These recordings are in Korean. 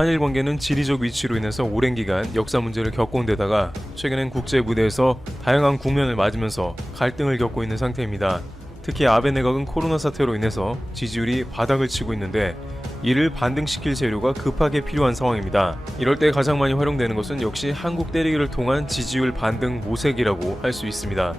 한일 관계는 지리적 위치로 인해서 오랜 기간 역사 문제를 겪어온 데다가 최근엔 국제 무대에서 다양한 국면을 맞으면서 갈등을 겪고 있는 상태입니다. 특히 아베 내각은 코로나 사태로 인해서 지지율이 바닥을 치고 있는데 이를 반등시킬 재료가 급하게 필요한 상황입니다. 이럴 때 가장 많이 활용되는 것은 역시 한국 때리기를 통한 지지율 반등 모색이라고 할 수 있습니다.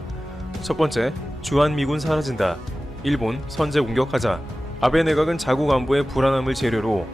첫 번째, 주한 미군 사라진다. 일본 선제 공격하자. 아베 내각은 자국 안보의 불안함을 재료로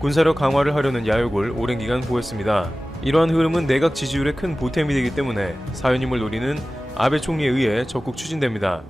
군사력 강화를 하려는 야욕을 오랜 기간 보였습니다. 이러한 흐름은 내각 지지율에 큰 보탬이 되기 때문에 사연임을 노리는 아베 총리에 의해 적극 추진됩니다.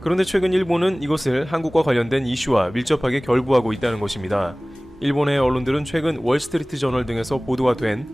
그런데 최근 일본은 이것을 한국과 관련된 이슈와 밀접하게 결부하고 있다는 것입니다. 일본의 언론들은 최근 월스트리트 저널 등에서 보도가 된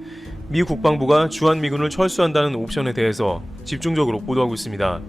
미 국방부가 주한미군을 철수한다는 옵션에 대해서 집중적으로 보도하고 있습니다.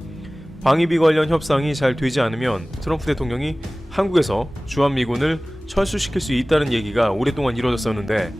방위비 관련 협상이 잘 되지 않으면 트럼프 대통령이 한국에서 주한미군을 철수시킬 수 있다는 얘기가 오랫동안 이뤄졌었는데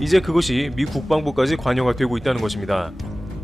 이제 그것이 미 국방부까지 관여가 되고 있다는 것입니다.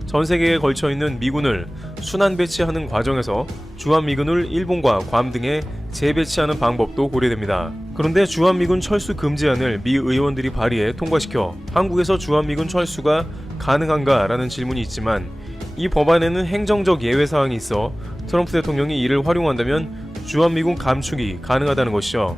전 세계에 걸쳐 있는 미군을 순환 배치하는 과정에서 주한미군을 일본과 괌 등에 재배치하는 방법도 고려됩니다. 그런데 주한미군 철수 금지안을 미 의원들이 발의해 통과시켜 한국에서 주한미군 철수가 가능한가라는 질문이 있지만 이 법안에는 행정적 예외 사항이 있어 트럼프 대통령이 이를 활용한다면 주한미군 감축이 가능하다는 것이죠.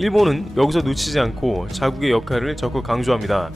일본은 여기서 놓치지 않고 자국의 역할을 적극 강조합니다.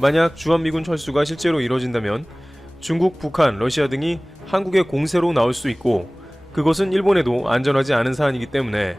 만약 주한미군 철수가 실제로 이뤄진다면 중국, 북한, 러시아 등이 한국의 공세로 나올 수 있고 그것은 일본에도 안전하지 않은 사안이기 때문에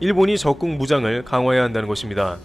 일본이 적극 무장을 강화해야 한다는 것입니다.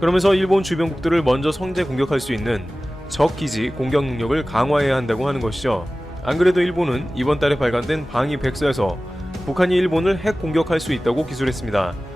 그러면서 일본 주변국들을 먼저 성재 공격할 수 있는 적 기지 공격 능력을 강화해야 한다고 하는 것이죠. 안 그래도 일본은 이번 달에 발간된 방위 백서에서 북한이 일본을 핵 공격할 수 있다고 기술했습니다.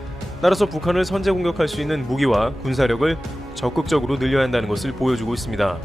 따라서 북한을 선제 공격할 수 있는 무기와 군사력을 적극적으로 늘려야 한다는 것을 보여주고 있습니다.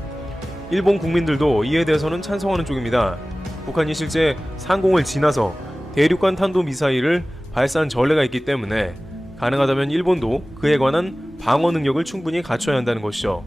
일본 국민들도 이에 대해서는 찬성하는 쪽입니다. 북한이 실제 상공을 지나서 대륙간 탄도 미사일을 발사한 전례가 있기 때문에 가능하다면 일본도 그에 관한 방어 능력을 충분히 갖춰야 한다는 것이죠.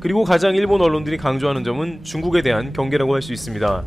그리고 가장 일본 언론들이 강조하는 점은 중국에 대한 경계라고 할 수 있습니다.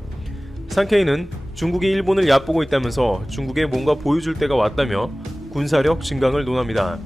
상케이는 중국이 일본을 얕보고 있다면서 중국에 뭔가 보여줄 때가 왔다며 군사력 증강을 논합니다.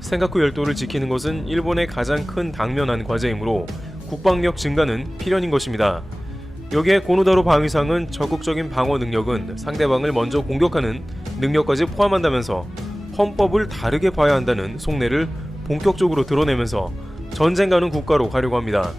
생각후 열도를 지키는 것은 일본의 가장 큰 당면한 과제이므로 국방력 증가는 필연인 것입니다. 여기에 고노다로 방위상은 적극적인 방어 능력은 상대방을 먼저 공격하는 능력까지 포함한다면서 헌법을 다르게 봐야 한다는 속내를 본격적으로 드러내면서 전쟁 가는 국가로 가려고 합니다.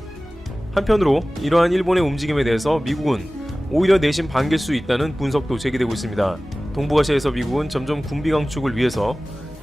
한편으로 이러한 일본의 움직임에 대해서 미국은 오히려 내심 반길 수 있다는 분석도 제기되고 있습니다. 동북아시아에서 미국은 점점 군비 강축을 위해서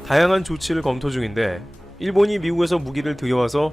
다양한 조치를 검토 중인데 일본이 미국에서 무기를 들여와서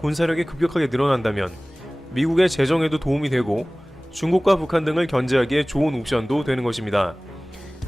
군사력이 급격하게 늘어난다면 미국의 재정에도 도움이 되고 중국과 북한 등을 견제하기에 좋은 옵션도 되는 것입니다.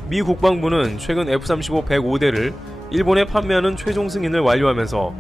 미 국방부는 최근 F-35 105대를 일본에 판매하는 최종 승인을 완료하면서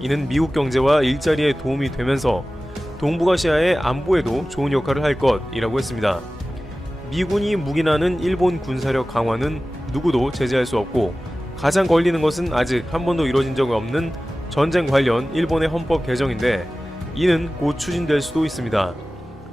이는 미국 경제와 일자리에 도움이 되면서 동북아시아의 안보에도 좋은 역할을 할 것이라고 했습니다. 미군이 묵인하는 일본 군사력 강화는 누구도 제재할 수 없고 가장 걸리는 것은 아직 한 번도 이뤄진 적이 없는 전쟁 관련 일본의 헌법 개정인데 이는 곧 추진될 수도 있습니다.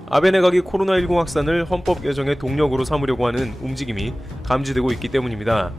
아베 내각이 코로나19 확산을 헌법 개정의 동력으로 삼으려고 하는 움직임이 감지되고 있기 때문입니다.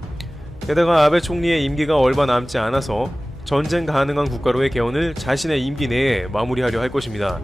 게다가 아베 총리의 임기가 얼마 남지 않아서 전쟁 가능한 국가로의 개헌을 자신의 임기 내에 마무리하려 할 것입니다.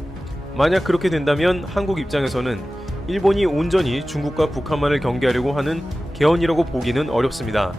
만약 그렇게 된다면 한국 입장에서는 일본이 온전히 중국과 북한만을 경계하려고 하는 개헌이라고 보기는 어렵습니다.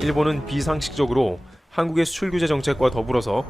일본은 비상식적으로 한국의 수출 규제 정책과 더불어서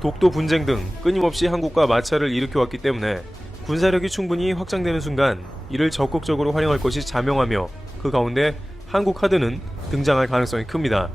독도 분쟁 등 끊임없이 한국과 마찰을 일으켜왔기 때문에 군사력이 충분히 확장되는 순간 이를 적극적으로 활용할 것이 자명하며 그 가운데 한국 카드는 등장할 가능성이 큽니다.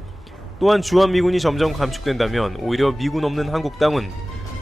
또한 주한미군이 점점 감축된다면 오히려 미군 없는 한국 땅은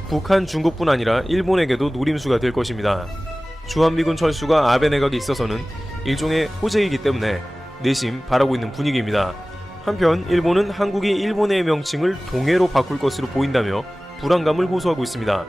북한, 중국뿐 아니라 일본에게도 노림수가 될 것입니다. 주한미군 철수가 아베 내각에 있어서는 일종의 호재이기 때문에 내심 바라고 있는 분위기입니다. 한편 일본은 한국이 일본의 명칭을 동해로 바꿀 것으로 보인다며 불안감을 호소하고 있습니다.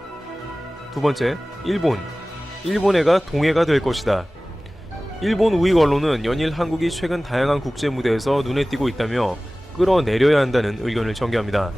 두 번째, 일본. 일본해가 동해가 될 것이다. 일본 우익 언론은 연일 한국이 최근 다양한 국제 무대에서 눈에 띄고 있다며 끌어내려야 한다는 의견을 전개합니다.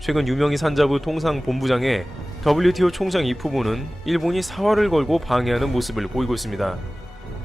최근 유명희 산자부 통상본부장의 WTO 총장 이프부는 일본이 사활을 걸고 방해하는 모습을 보이고 있습니다.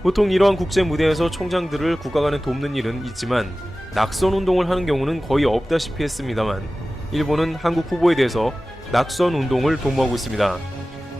보통 이러한 국제 무대에서 총장들을 국가 간에 돕는 일은 있지만 낙선 운동을 하는 경우는 거의 없다시피 했습니다만 일본은 한국 후보에 대해서 낙선 운동을 도모하고 있습니다.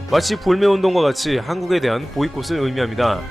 마치 볼매 운동과 같이 한국에 대한 보이콧을 의미합니다.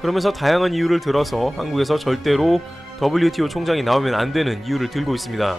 그러면서 다양한 이유를 들어서 한국에서 절대로 WTO 총장이 나오면 안 되는 이유를 들고 있습니다.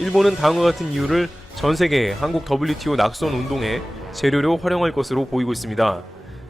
일본은 다음과 같은 이유를 전 세계 한국 WTO 낙선 운동의 재료로 활용할 것으로 보이고 있습니다.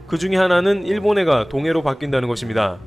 그 중에 하나는 일본해가 동해로 바뀐다는 것입니다.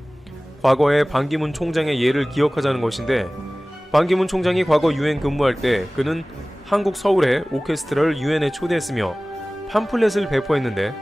과거의 반기문 총장의 예를 기억하자는 것인데 반기문 총장이 과거 유엔 근무할 때 그는 한국 서울에 오케스트라를 유엔에 초대했으며 팜플렛을 배포했는데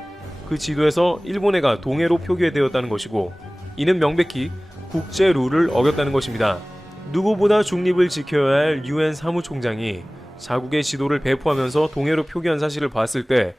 그 지도에서 일본해가 동해로 표기되었다는 것이고 이는 명백히 국제 룰을 어겼다는 것입니다. 누구보다 중립을 지켜야 할 유엔 사무총장이 자국의 지도를 배포하면서 동해로 표기한 사실을 봤을 때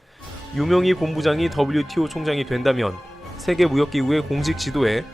유명희 본부장이 WTO 총장이 된다면 세계 무역기구의 공식 지도에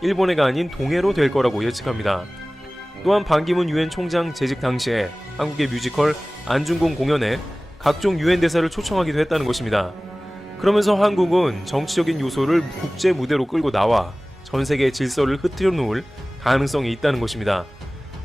일본해가 아닌 동해로 될 거라고 예측합니다. 또한 반기문 유엔 총장 재직 당시에 한국의 뮤지컬 안중공 공연에 각종 유엔 대사를 초청하기도 했다는 것입니다. 그러면서 한국은 정치적인 요소를 국제 무대로 끌고 나와 전 세계 질서를 흐트려 놓을 가능성이 있다는 것입니다.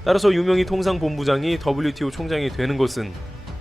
따라서 유명희 통상본부장이 WTO 총장이 되는 것은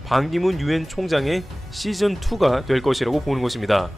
반기문 유엔 총장의 시즌 2가 될 것이라고 보는 것입니다.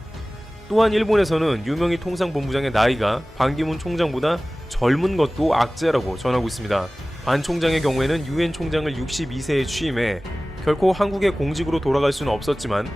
또한 일본에서는 유명희 통상본부장의 나이가 반기문 총장보다 젊은 것도 악재라고 전하고 있습니다. 반 총장의 경우에는 유엔 총장을 62세에 취임해 결코 한국의 공직으로 돌아갈 수는 없었지만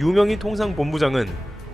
유명희 통상본부장은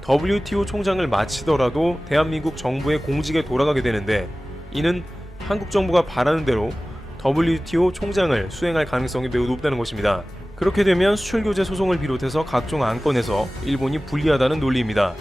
WTO 총장을 마치더라도 대한민국 정부의 공직에 돌아가게 되는데 이는 한국 정부가 바라는 대로 WTO 총장을 수행할 가능성이 매우 높다는 것입니다. 그렇게 되면 수출 규제 소송을 비롯해서 각종 안건에서 일본이 불리하다는 논리입니다.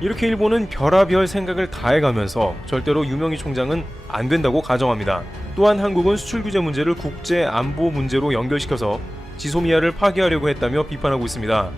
이렇게 일본은 별하별 생각을 다해가면서 절대로 유명희 총장은 안 된다고 가정합니다. 또한 한국은 수출 규제 문제를 국제 안보 문제로 연결시켜서 지소미아를 파괴하려고 했다며 비판하고 있습니다.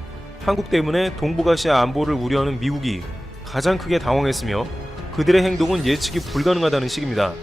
한국 때문에 동북아시아 안보를 우려하는 미국이 가장 크게 당황했으며 그들의 행동은 예측이 불가능하다는 식입니다.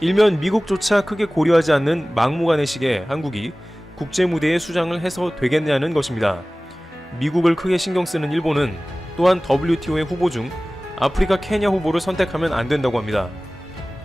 일면 미국조차 크게 고려하지 않는 막무가내 식의 한국이 국제 무대에 수장을 해서 되겠냐는 것입니다. 미국을 크게 신경 쓰는 일본은 또한 WTO의 후보 중 아프리카 케냐 후보를 선택하면 안 된다고 합니다.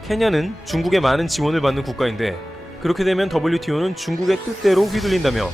케냐는 중국의 많은 지원을 받는 국가인데 그렇게 되면 WTO는 중국의 뜻대로 휘둘린다며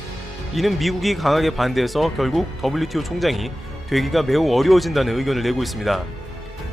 이는 미국이 강하게 반대해서 결국 WTO 총장이 되기가 매우 어려워진다는 의견을 내고 있습니다.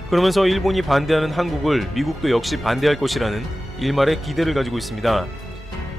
그러면서 일본이 반대하는 한국을 미국도 역시 반대할 것이라는 일말의 기대를 가지고 있습니다.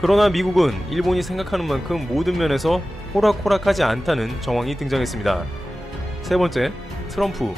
그러나 미국은 일본이 생각하는 만큼 모든 면에서 호락호락하지 않다는 정황이 등장했습니다. 세 번째, 트럼프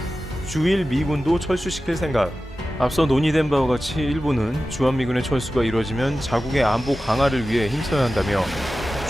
주일 미군도 철수시킬 생각. 앞서 논의된 바와 같이 일본은 주한미군의 철수가 이루어지면 자국의 안보 강화를 위해 힘써야 한다며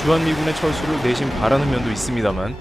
주한미군의 철수를 내심 바라는 면도 있습니다만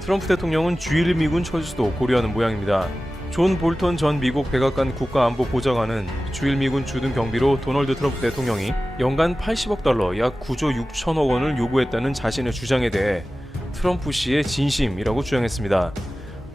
트럼프 대통령은 주일 미군 철수도 고려하는 모양입니다. 존 볼턴 전 미국 백악관 국가안보보좌관은 주일 미군 주둔 경비로 도널드 트럼프 대통령이 연간 80억 달러 약 9조 6천억 원을 요구했다는 자신의 주장에 대해 트럼프 씨의 진심이라고 주장했습니다.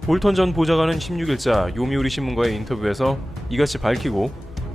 볼턴 전 보좌관은 16일자 요미우리 신문과의 인터뷰에서 이같이 밝히고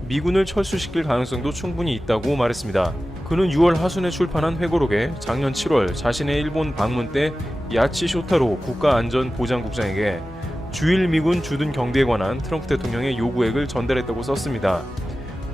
미군을 철수시킬 가능성도 충분히 있다고 말했습니다. 그는 6월 하순에 출판한 회고록에 작년 7월 자신의 일본 방문 때 야치 쇼타로 국가안전보장국장에게 주일 미군 주둔 경비에 관한 트럼프 대통령의 요구액을 전달했다고 썼습니다.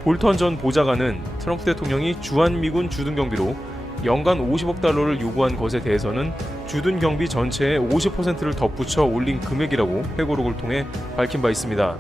볼턴 전 보좌관은 트럼프 대통령이 주한 미군 주둔 경비로 연간 50억 달러를 요구한 것에 대해서는 주둔 경비 전체의 50%를 덧붙여 올린 금액이라고 회고록을 통해 밝힌 바 있습니다.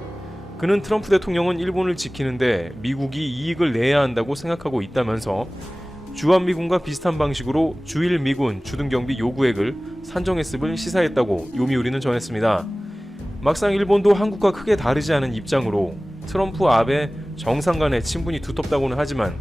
그는 트럼프 대통령은 일본을 지키는데 미국이 이익을 내야 한다고 생각하고 있다면서 주한미군과 비슷한 방식으로 주일 미군 주둔 경비 요구액을 산정했음을 시사했다고 요미우리는 전했습니다. 막상 일본도 한국과 크게 다르지 않은 입장으로 트럼프 아베 정상 간의 친분이 두텁다고는 하지만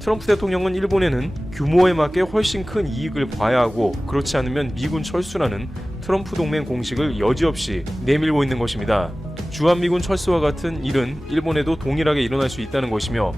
트럼프 대통령은 일본에는 규모에 맞게 훨씬 큰 이익을 봐야 하고 그렇지 않으면 미군 철수라는 트럼프 동맹 공식을 여지없이 내밀고 있는 것입니다. 주한미군 철수와 같은 일은 일본에도 동일하게 일어날 수 있다는 것이며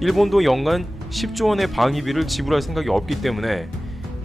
일본도 연간 10조 원의 방위비를 지불할 생각이 없기 때문에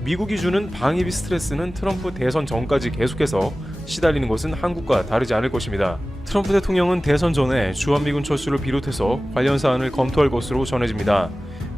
미국이 주는 방위비 스트레스는 트럼프 대선 전까지 계속해서 시달리는 것은 한국과 다르지 않을 것입니다. 트럼프 대통령은 대선 전에 주한미군 철수를 비롯해서 관련 사안을 검토할 것으로 전해집니다.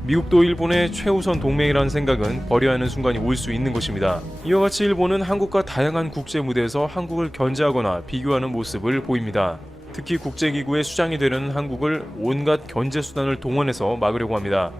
미국도 일본의 최우선 동맹이라는 생각은 버려야 하는 순간이 올 수 있는 것입니다. 이와 같이 일본은 한국과 다양한 국제 무대에서 한국을 견제하거나 비교하는 모습을 보입니다. 특히 국제기구의 수장이 되려는 한국을 온갖 견제 수단을 동원해서 막으려고 합니다.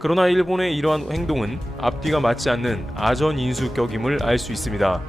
그러나 일본의 이러한 행동은 앞뒤가 맞지 않는 아전 인수격임을 알 수 있습니다.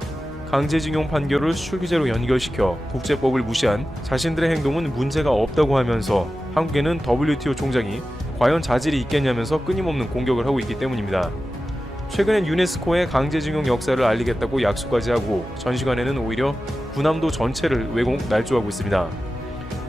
강제징용 판결을 술규제로 연결시켜 국제법을 무시한 자신들의 행동은 문제가 없다고 하면서 한국에는 WTO 총장이 과연 자질이 있겠냐면서 끊임없는 공격을 하고 있기 때문입니다. 최근엔 유네스코의 강제징용 역사를 알리겠다고 약속까지 하고 전시관에는 오히려 군함도 전체를 왜곡 날조하고 있습니다.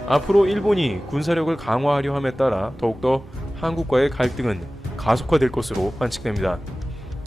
앞으로 일본이 군사력을 강화하려 함에 따라 더욱더 한국과의 갈등은 가속화될 것으로 관측됩니다.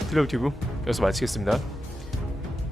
트레블튜브 여기서 마치겠습니다.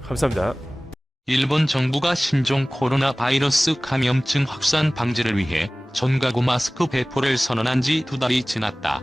감사합니다. 일본 정부가 신종 코로나 바이러스 감염증 확산 방지를 위해 전가구 마스크 배포를 선언한 지 두 달이 지났다.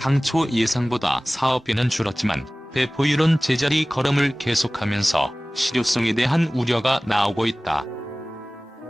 당초 예상보다 사업비는 줄었지만 배포율은 제자리 걸음을 계속하면서 실효성에 대한 우려가 나오고 있다.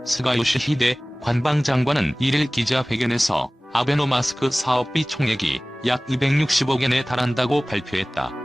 스가요시 히데 관방장관은 1일 기자회견에서 아베노 마스크 사업비 총액이 약 260억엔에 달한다고 발표했다.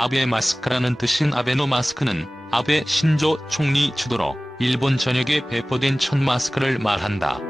아베 마스크라는 뜻인 아베노 마스크는 아베 신조 총리 주도로 일본 전역에 배포된 첫 마스크를 말한다.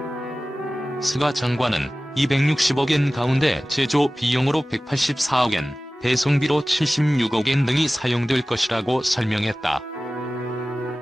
스가 장관은 260억엔 가운데 제조 비용으로 184억엔, 배송비로 76억엔 등이 사용될 것이라고 설명했다.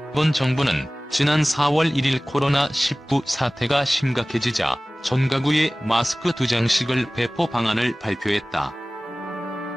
일본 정부는 지난 4월 1일 코로나19 사태가 심각해지자 전 가구에 마스크 두 장씩을 배포 방안을 발표했다.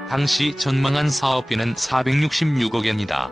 당시 전망한 사업비는 466억엔이다.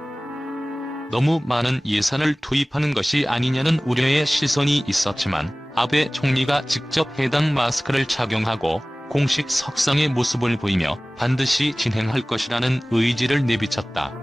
너무 많은 예산을 투입하는 것이 아니냐는 우려의 시선이 있었지만 아베 총리가 직접 해당 마스크를 착용하고 공식 석상의 모습을 보이며 반드시 진행할 것이라는 의지를 내비쳤다.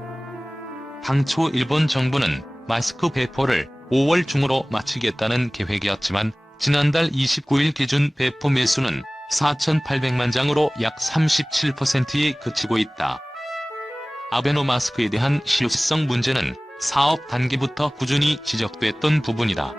당초 일본 정부는 마스크 배포를 5월 중으로 마치겠다는 계획이었지만 지난달 29일 기준 배포 매수는 4,800만 장으로 약 37%에 그치고 있다. 아베노 마스크에 대한 실효성 문제는 사업 단계부터 꾸준히 지적됐던 부분이다.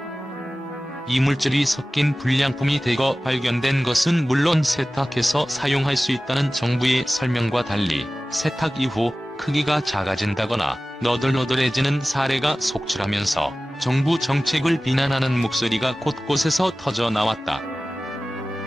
이물질이 섞인 불량품이 대거 발견된 것은 물론 세탁해서 사용할 수 있다는 정부의 설명과 달리 세탁 이후 크기가 작아진다거나 너덜너덜해지는 사례가 속출하면서 정부 정책을 비난하는 목소리가 곳곳에서 터져 나왔다.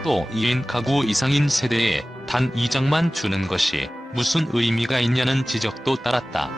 또 2인 가구 이상인 세대에 단 2장만 주는 것이 무슨 의미가 있냐는 지적도 따랐다.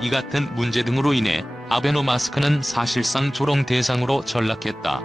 이 같은 문제 등으로 인해 아베노 마스크는 사실상 조롱 대상으로 전락했다.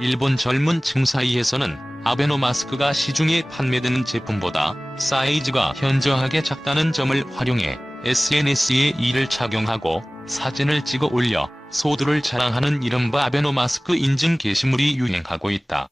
일본 젊은 층 사이에서는 아베노 마스크가 시중에 판매되는 제품보다 사이즈가 현저하게 작다는 점을 활용해 SNS에 이를 착용하고 사진을 찍어 올려 소두를 자랑하는 이른바 아베노 마스크 인증 게시물이 유행하고 있다.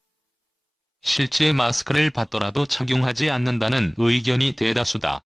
실제 마스크를 받더라도 착용하지 않는다는 의견이 대다수다.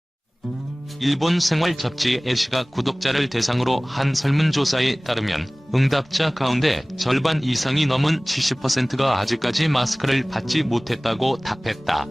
일본 생활 잡지 애시가 구독자를 대상으로 한 설문조사에 따르면 응답자 가운데 절반 이상이 넘은 70%가 아직까지 마스크를 받지 못했다고 답했다.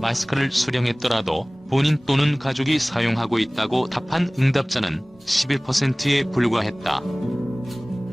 마스크를 수령했더라도 본인 또는 가족이 사용하고 있다고 답한 응답자는 11%에 불과했다.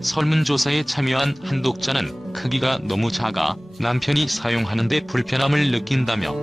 설문조사에 참여한 한 독자는 크기가 너무 작아 남편이 사용하는데 불편함을 느낀다며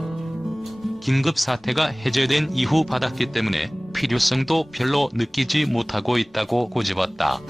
긴급 사태가 해제된 이후 받았기 때문에 필요성도 별로 느끼지 못하고 있다고 고집었다.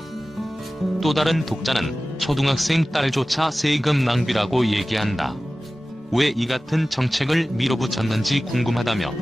또 다른 독자는 초등학생 딸조차 세금 낭비라고 얘기한다. 왜 이 같은 정책을 밀어붙였는지 궁금하다며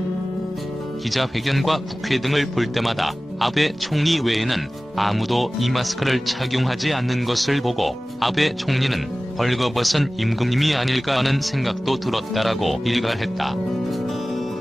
기자회견과 국회 등을 볼 때마다 아베 총리 외에는 아무도 이 마스크를 착용하지 않는 것을 보고 아베 총리는 벌거벗은 임금님이 아닐까 하는 생각도 들었다라고 일갈했다.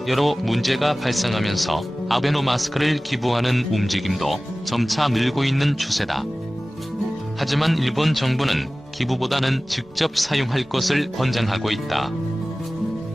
여러 문제가 발생하면서 아베노 마스크를 기부하는 움직임도 점차 늘고 있는 추세다. 하지만 일본 정부는 기부보다는 직접 사용할 것을 권장하고 있다.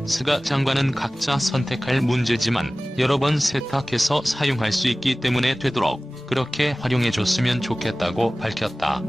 스가 장관은 각자 선택할 문제지만 여러 번 세탁해서 사용할 수 있기 때문에 되도록 그렇게 활용해줬으면 좋겠다고 밝혔다.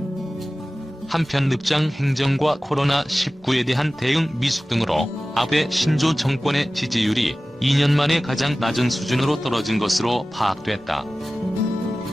한편 늪장 행정과 코로나19에 대한 대응 미숙 등으로 아베 신조 정권의 지지율이 2년 만에 가장 낮은 수준으로 떨어진 것으로 파악됐다.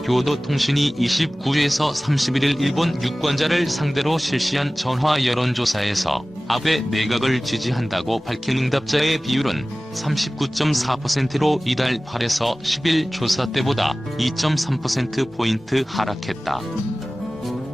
교도통신이 29에서 31일 일본 유권자를 상대로 실시한 전화 여론조사에서 아베 내각을 지지한다고 밝힌 응답자의 비율은 39.4%로 이달 8에서 10일 조사 때보다 2.3%포인트 하락했다.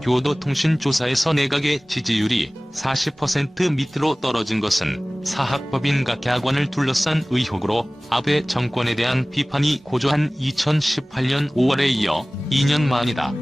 교도통신 조사에서 내각의 지지율이 40% 밑으로 떨어진 것은 사학법인과 객관을 둘러싼 의혹으로 아베 정권에 대한 비판이 고조한 2018년 5월에 이어 2년 만이다.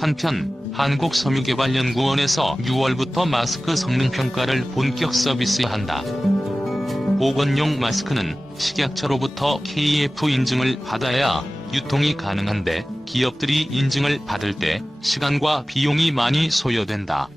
한편 한국섬유개발연구원에서 6월부터 마스크 성능 평가를 본격 서비스한다. 보건용 마스크는 식약처로부터 KF 인증을 받아야 유통이 가능한데 기업들이 인증을 받을 때 시간과 비용이 많이 소요된다.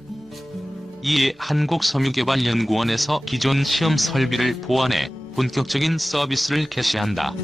이에 한국섬유개발연구원에서 기존 시험 설비를 보완해 본격적인 서비스를 개시한다.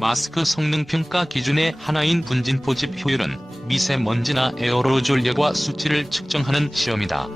마스크 성능 평가 기준의 하나인 분진 포집 효율은 미세먼지나 에어로졸력과 수치를 측정하는 시험이다.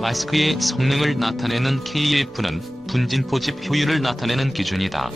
마스크의 성능을 나타내는 KF는 분진 포집 효율을 나타내는 기준이다.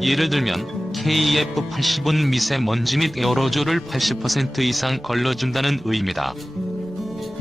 예를 들면 KF80은 미세먼지 및 에어로졸을 80% 이상 걸러준다는 의미다.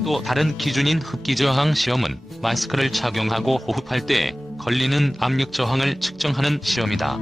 또 다른 기준인 흡기 저항 시험은 마스크를 착용하고 호흡할 때 걸리는 압력 저항을 측정하는 시험이다.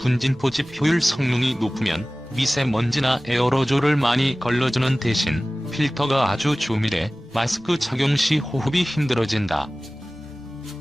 분진 포집 효율 성능이 높으면 미세먼지나 에어로졸을 많이 걸러주는 대신 필터가 아주 조밀해 마스크 착용 시 호흡이 힘들어진다.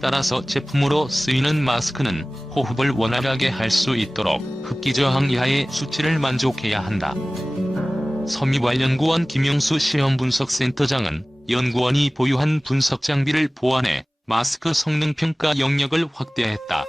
따라서 제품으로 쓰이는 마스크는 호흡을 원활하게 할 수 있도록 흡기 저항 이하의 수치를 만족해야 한다. 섬유발연구원 김영수 시험분석센터장은 연구원이 보유한 분석 장비를 보완해 마스크 성능 평가 영역을 확대했다.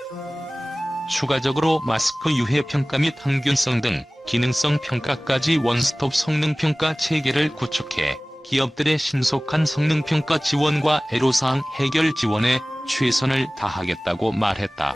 추가적으로 마스크 유해 평가 및 항균성 등 기능성 평가까지 원스톱 성능 평가 체계를 구축해 기업들의 신속한 성능 평가 지원과 애로사항 해결 지원에 최선을 다하겠다고 말했다.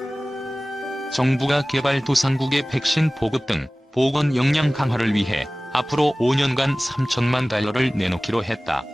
정부가 개발 도상국의 백신 보급 등 보건 역량 강화를 위해 앞으로 5년간 3천만 달러를 내놓기로 했다.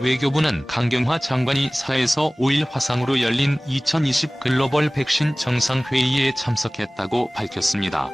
외교부는 강경화 장관이 사에서 5일 화상으로 열린 2020 글로벌 백신 정상회의에 참석했다고 밝혔습니다.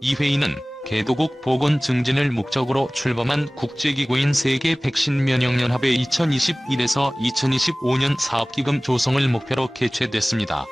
이 회의는 개도국 보건 증진을 목적으로 출범한 국제기구인 세계 백신 면역연합의 2021에서 2025년 사업기금 조성을 목표로 개최됐습니다.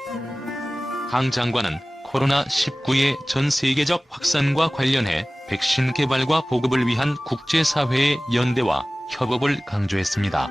강 장관은 코로나19의 전 세계적 확산과 관련해 백신 개발과 보급을 위한 국제사회의 연대와 협업을 강조했습니다.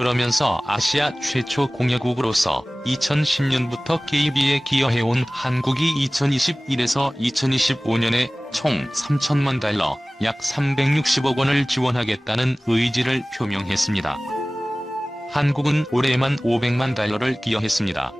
그러면서 아시아 최초 공여국으로서 2010년부터 KB에 기여해온 한국이 2021에서 2025년에 총 3천만 달러, 약 360억 원을 지원하겠다는 의지를 표명했습니다. 한국은 올해만 500만 달러를 기여했습니다.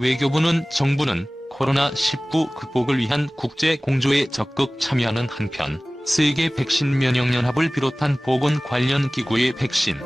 외교부는 정부는 코로나19 극복을 위한 국제 공조에 적극 참여하는 한편 세계 백신 면역연합을 비롯한 보건 관련 기구의 백신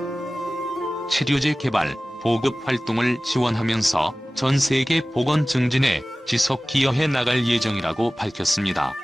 치료제 개발, 보급 활동을 지원하면서 전 세계 보건 증진에 지속 기여해 나갈 예정이라고 밝혔습니다.